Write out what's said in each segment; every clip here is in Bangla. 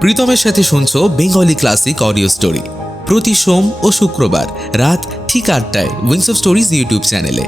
প্রীতমের সাথে শুনছো বেঙ্গলি ক্লাসিক অডিও স্টোরি। প্রতি সোম ও শুক্রবার রাত ঠিক আটটায় উইংস অফ স্টোরিজ ইউটিউব চ্যানেলে।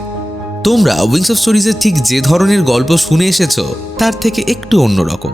তোমরা উইংস অফ স্টোরিজের ঠিক যে ধরনের গল্প শুনে এসেছ, তার থেকে একটু অন্যরকম।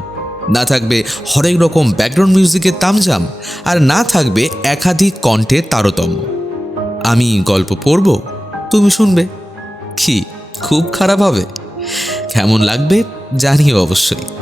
না থাকবে হরেক রকম ব্যাকগ্রাউন্ড মিউজিকের তামজাম আর না থাকবে একাধিক কণ্ঠের তারতম্য। আমি গল্প পড়ব, তুমি শুনবে। কি খুব খারাপ হবে। কেমন লাগবে জানিও অবশ্যই।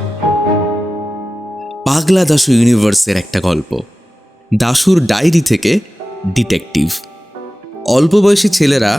পাগলা দাশু ইউনিভার্সের একটা গল্প। দাশুর ডায়েরি থেকে ডিটেকটিভ। অল্প বয়সী ছেলেরা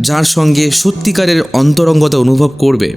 যার সঙ্গে সত্যিকারের অন্তরঙ্গতা অনুভব করবে,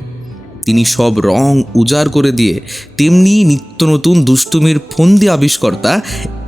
তিনি সব রং উজাড় করে দিয়ে তেমনি নিত্য নতুন দুষ্টুমির ফন্দি আবিষ্কর্তা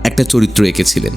একটা চরিত্র এঁকেছিলেন।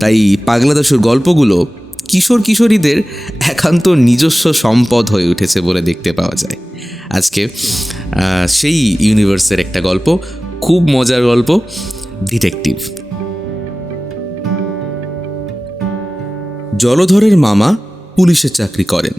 তাই পাগলা দাশুর গল্পগুলো কিশোর কিশোরীদের একান্ত নিজস্ব সম্পদ হয়ে উঠেছে বলে দেখতে পাওয়া যায়। আজকে সেই ইউনিভার্সের একটা গল্প। খুব মজার গল্প ডিটেকটিভ জলধরের মামা পুলিশের চাকরি করেন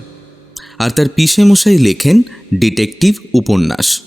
আর তার মশাই লেখেন ডিটেকটিভ উপন্যাস।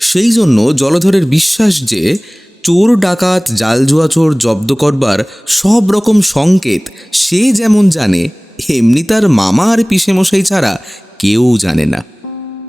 সেই জন্য জলধরের বিশ্বাস যে চোর ডাকাত জালজুয়া চোর জব্দ করবার সব রকম সংকেত সে যেমন জানে, এমনি তার মামা আর মশাই ছাড়া কেউ জানে না।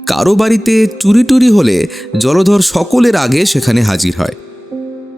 কারও বাড়িতে চুরি টুরি হলে জলধর সকলের আগে সেখানে হাজির হয়।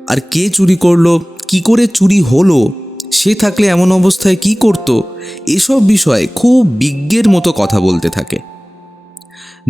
আর কে চুরি করল, কি করে চুরি হলো, সে থাকলে এমন অবস্থায় কি করত, এসব বিষয়ে খুব বিজ্ঞের মতো কথা বলতে থাকে।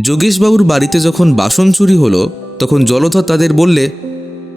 যোগেশবাবুর বাড়িতে যখন বাসন চুরি হলো, তখন জলধর তাদের বললে,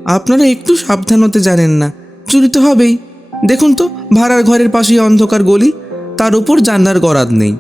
আপনারা একটু সাবধান হতে জানেন না, চুরি তো হবেই। দেখুন তো, ভাড়ার ঘরের পাশেই অন্ধকার গলি, তার উপর জানলার গরাদ নেই।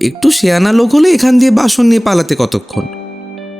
একটু শেয়ানা লোক হলে এখান দিয়ে বাসন নিয়ে পালাতে কতক্ষণ?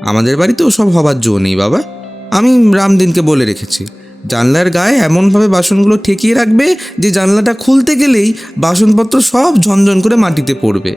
আমাদের বাড়িতে ওসব হবার জো নেই, বাবা। আমি রামদিনকে বলে রেখেছি, জানলার গায়ে এমনভাবে বাসনগুলো ঠেকিয়ে রাখবে যে জানলাটা খুলতে গেলেই বাসনপত্র সব ঝনঝন করে মাটিতে পড়বে।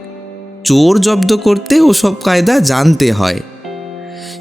চোর জব্দ করতে ওসব কায়দা জানতে হয়।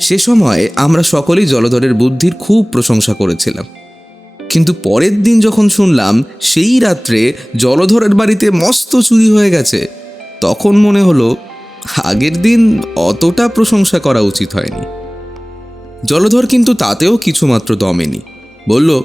সে সময় আমরা সকলেই জলধরের বুদ্ধির খুব প্রশংসা করেছিলাম। কিন্তু পরের দিন যখন শুনলাম, সেই রাত্রে জলধরের বাড়িতে মস্ত চুরি হয়ে গেছে। তখন মনে হলো, আগের দিন অতটা প্রশংসা করা উচিত হয়নি। জলধর কিন্তু তাতেও কিছুমাত্র দমেনি। বলল,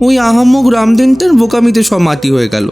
ওই আহাম্মক রামদিনটার বোকামিতে সব মাটি হয়ে গেল।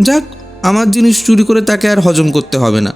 যাক, আমার জিনিস চুরি করে তাকে আর হজম করতে হবে না।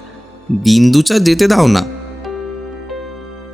দিন দু চার যেতে দাও না।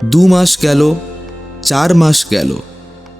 দু মাস গেল, চার মাস গেল।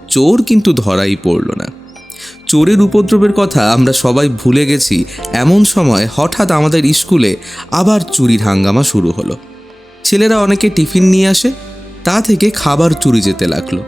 চোর কিন্তু ধরাই পড়ল না। চোরের উপদ্রবের কথা আমরা সবাই ভুলে গেছি। এমন সময় হঠাৎ আমাদের স্কুলে আবার চুরির হাঙ্গামা শুরু হলো। ছেলেরা অনেকে টিফিন নিয়ে আসে, তা থেকে খাবার চুরি যেতে লাগল।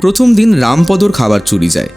প্রথম দিন রামপদর খাবার চুরি যায়।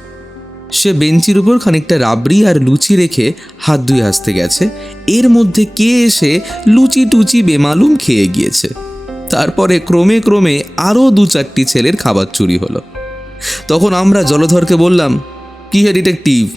সে বেঞ্চির উপর খানিকটা রাবড়ি আর লুচি রেখে হাত ধুয়ে আসতে গেছে। এর মধ্যে কে এসে লুচি টুচি বেমালুম খেয়ে গিয়েছে? তারপরে ক্রমে ক্রমে আরও দু চারটি ছেলের খাবার চুরি হলো। তখন আমরা জলধরকে বললাম কি হে ডিটেকটিভ?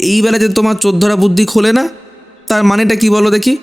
এই বেলাতে তোমার চোদ্দরা বুদ্ধি খোলে না, তার মানেটা কি বলো দেখি?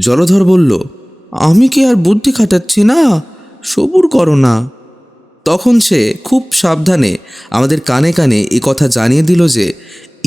জলধর বলল, আমি কি আর বুদ্ধি খাটাচ্ছি না? সবুর করো না। তখন সে খুব সাবধানে আমাদের কানে কানে এ কথা জানিয়ে দিল যে,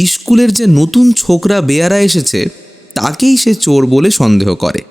স্কুলের যে নতুন ছোকরা বেয়ারা এসেছে, তাকেই সে চোর বলে সন্দেহ করে।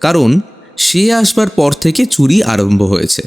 কারণ সে আসবার পর থেকে চুরি আরম্ভ হয়েছে।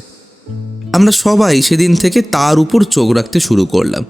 আমরা সবাই সেদিন থেকে তার উপর চোখ রাখতে শুরু করলাম।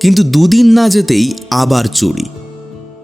কিন্তু দুদিন না যেতেই আবার চুরি।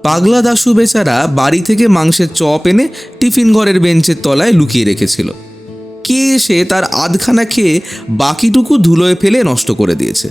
পাগলা দাশু বেচারা বাড়ি থেকে মাংসের চপ এনে টিফিন ঘরের বেঞ্চের তলায় লুকিয়ে রেখেছিল। কে এসে তার আধখানা খেয়ে বাকিটুকু ধুলোয় ফেলে নষ্ট করে দিয়েছে।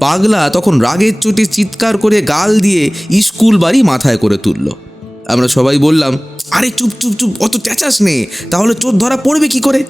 পাগলা তখন রাগের চোটে চিৎকার করে গাল দিয়ে স্কুল বাড়ি মাথায় করে তুলল। আমরা সবাই বললাম, আরে চুপ চুপ চুপ, অত চেঁচাস নে, তাহলে চোর ধরা পড়বে কি করে?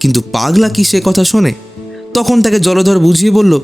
কিন্তু পাগলা কি সে কথা শোনে? তখন তাকে জলধর বুঝিয়ে বলল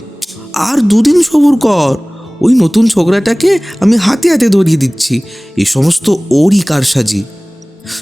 আর দুদিন সবুর কর। ওই নতুন ছোকরাটাকে আমি হাতে হাতে ধরিয়ে দিচ্ছি। এ সমস্ত ওরই কারসাজি।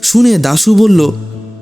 শুনে দাশু বলল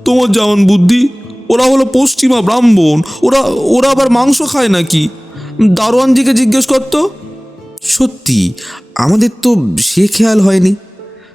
তোমার যেমন বুদ্ধি ওরা হলো পশ্চিমা ব্রাহ্মণ। ওরা ওরা আবার মাংস খায় নাকি? দারোয়ানজিকে জিজ্ঞেস করতো। সত্যি আমাদের তো সে খেয়াল হয়নি।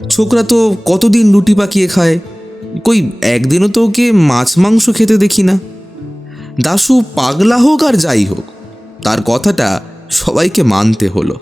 ছোকরা তো কতদিন রুটি পাকিয়ে খায়? কই একদিনও তো ওকে মাছ মাংস খেতে দেখি না। দাশু পাগলা হোক আর যাই হোক তার কথাটা সবাইকে মানতে হলো।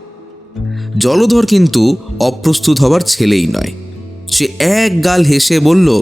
জলধর কিন্তু অপ্রস্তুত হবার ছেলেই নয়। সে এক গাল হেসে বলল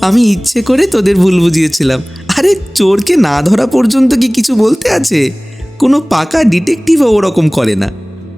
আমি ইচ্ছে করে তোদের ভুল বুঝিয়েছিলাম। আরে, চোরকে না ধরা পর্যন্ত কি কিছু বলতে আছে? কোনো পাকা ডিটেকটিভও ওরকম করে না।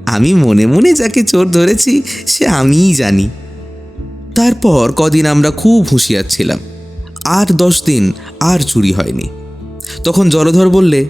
আমি মনে মনে যাকে চোর ধরেছি, সে আমিই জানি। তারপর কদিন আমরা খুব হুঁশিয়ার ছিলাম। আর দশ দিন আর চুরি হয়নি। তখন জলধর বললে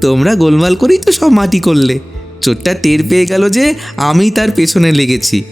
তোমরা গোলমাল করেই তো সব মাটি করলে। চোরটা টের পেয়ে গেল যে আমি তার পেছনে লেগেছি।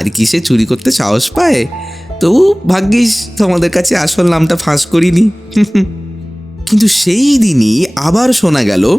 আর কি সে চুরি করতে সাহস পায়? তবু ভাগ্যিস তোমাদের কাছে আসল নামটা ফাঁস করিনি। কিন্তু সেই দিনই আবার শোনা গেল,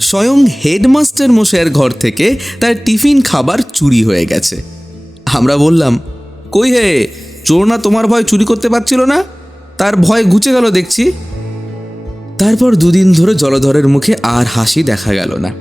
স্বয়ং হেডমাস্টার মশাইয়ের ঘর থেকে তার টিফিন খাবার চুরি হয়ে গেছে। আমরা বললাম, কই হে, চোর না তোমার ভয় চুরি করতে পারছিল না? তার ভয় ঘুচে গেল দেখছি। তারপর দুদিন ধরে জলধরের মুখে আর হাসি দেখা গেল না।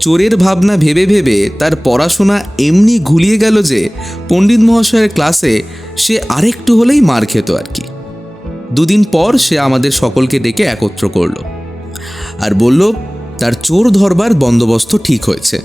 চোরের ভাবনা ভেবে ভেবে তার পড়াশোনা এমনি ঘুলিয়ে গেল যে পণ্ডিত মহাশয়ের ক্লাসে সে আরেকটু হলেই মার খেত আর কি। দুদিন পর সে আমাদের সকলকে ডেকে একত্র করল আর বলল, তার চোর ধরবার বন্দোবস্ত ঠিক হয়েছে।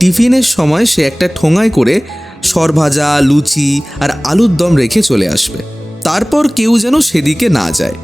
টিফিনের সময় সে একটা ঠোঙায় করে সরভাজা, লুচি আর আলুর দম রেখে চলে আসবে। তারপর কেউ যেন সেদিকে না যায়।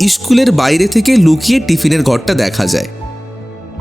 স্কুলের বাইরে থেকে লুকিয়ে টিফিনের ঘরটা দেখা যায়।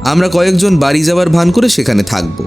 আমরা কয়েকজন বাড়ি যাওয়ার ভান করে সেখানে থাকব।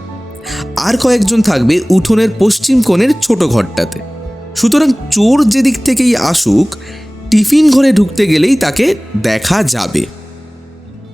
আর কয়েকজন থাকবে উঠোনের পশ্চিম কোণের ছোট ঘরটাতে। সুতরাং চোর যেদিক থেকেই আসুক, টিফিন ঘরে ঢুকতে গেলেই তাকে দেখা যাবে।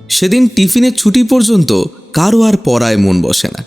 সেদিন টিফিনের ছুটি পর্যন্ত কারও আর পড়ায় মন বসে না।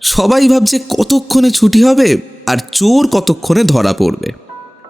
সবাই ভাবছে কতক্ষণে ছুটি হবে আর চোর কতক্ষণে ধরা পড়বে।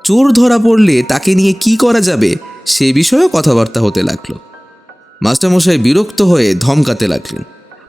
চোর ধরা পড়লে তাকে নিয়ে কি করা যাবে সে বিষয়েও কথাবার্তা হতে লাগল। মাস্টারমশাই বিরক্ত হয়ে ধমকাতে লাগলেন।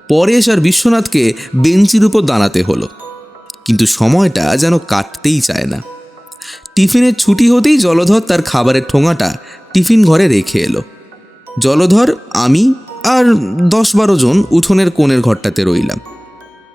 পরেশ আর বিশ্বনাথকে বেঞ্চির উপর দাঁড়াতে হলো। কিন্তু সময়টা যেন কাটতেই চায় না। টিফিনের ছুটি হতেই জলধর তার খাবারের ঠোঙাটা টিফিন ঘরে রেখে এলো। জলধর, আমি আর দশ বারো জন উঠোনের কোণের ঘরটাতে রইলাম।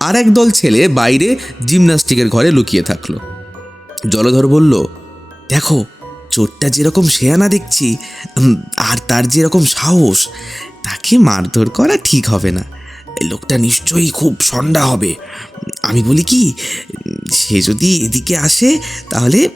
আর এক দল ছেলে বাইরে জিমনাস্টিকের ঘরে লুকিয়ে থাকল। জলধর বলল, দেখো চোরটা যেরকম শেয়ানা দেখছি আর তার যেরকম সাহস, তাকে মারধর করা ঠিক হবে না। লোকটা নিশ্চয়ই খুব সন্ডা হবে। আমি বলি কি, সে যদি এদিকে আসে, তাহলে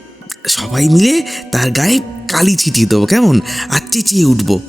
সবাই মিলে তার গায়ে কালি ছিটিয়ে দেবো, কেমন? আর চেঁচিয়ে উঠবো।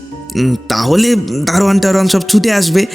তাহলে দারোয়ান টারোয়ান সব ছুটে আসবে।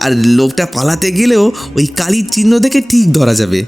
আর লোকটা পালাতে গেলেও ওই কালির চিহ্ন দেখে ঠিক ধরা যাবে।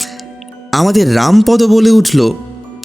আমাদের রামপদ বলে উঠল,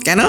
কেন?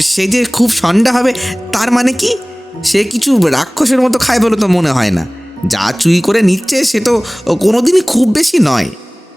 সে যে খুব সন্ডা হবে তার মানে কি? সে কিছু রাক্ষসের মতো খায় বলে তো মনে হয় না। যা চুরি করে নিচ্ছে সে তো কোনোদিনই খুব বেশি নয়।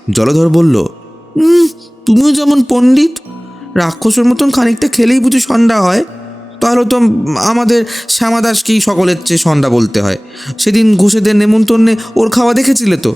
জলধর বলল "উম, তুমিও যেমন পণ্ডিত রাক্ষসের মতন খানিকটা খেলেই বুঝি সন্ধ্যা হয়। তাহলে তো আমাদের শ্যামাদাসকেই সকলের চেয়ে সন্ধ্যা বলতে হয়। সেদিন ঘোষেদের নেমন্তন্নে ওর খাওয়া দেখেছিলে তো?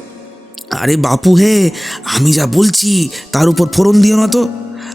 আরে বাপু হে আমি যা বলছি তার উপর ফোড়ন দিও না তো।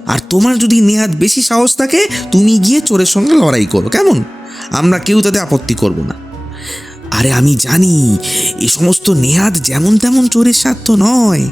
আর তোমার যদি নেহাত বেশি সাহস থাকে, তুমি গিয়ে চোরের সঙ্গে লড়াই করো, কেমন? আমরা কেউ তাতে আপত্তি করব না। আরে আমি জানি, এ সমস্ত নেহাত যেমন তেমন চোরের স্বার্থ নয়।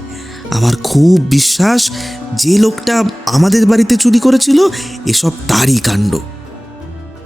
আমার খুব বিশ্বাস, যে লোকটা আমাদের বাড়িতে চুরি করেছিল, এসব তারই কাণ্ড।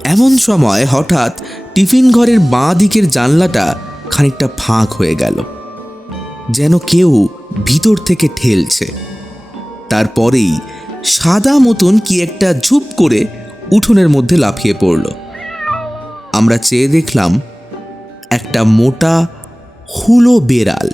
এমন সময় হঠাৎ টিফিন ঘরের বাঁ দিকের জানলাটা খানিকটা ফাঁক হয়ে গেল। যেন কেউ ভিতর থেকে ঠেলছে। তারপরেই সাদা মতন কি একটা ঝুপ করে উঠোনের মধ্যে লাফিয়ে পড়ল। আমরা চেয়ে দেখলাম একটা মোটা, হুলো বেড়াল।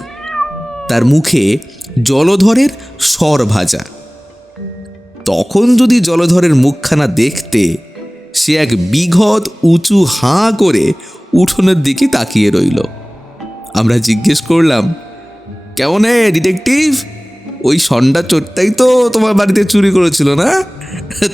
তার মুখে জলধরের স্বর ভাজা। তখন যদি জলধরের মুখখানা দেখতে সে এক বিঘত উঁচু হাঁ করে উঠোনের দিকে তাকিয়ে রইল। আমরা জিজ্ঞেস করলাম, কেমন হে ডিটেকটিভ ওই সন্ডা চোরটাই তো তোমার বাড়িতে চুরি করেছিল না?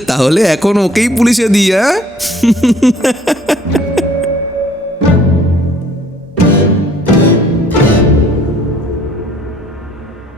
তাহলে এখন ওকেই পুলিশে দিই হ্যাঁ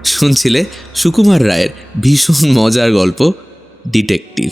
শুনছিলে সুকুমার রায়ের ভীষণ মজার গল্প, ডিটেকটিভ।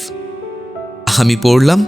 আমি পড়লাম,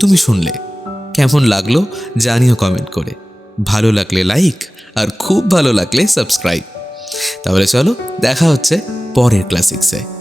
তুমি শুনলে। কেমন লাগল জানিও কমেন্ট করে। ভালো লাগলে লাইক আর খুব ভালো লাগলে সাবস্ক্রাইব। তাহলে চলো দেখা হচ্ছে পরের ক্লাসিক্সে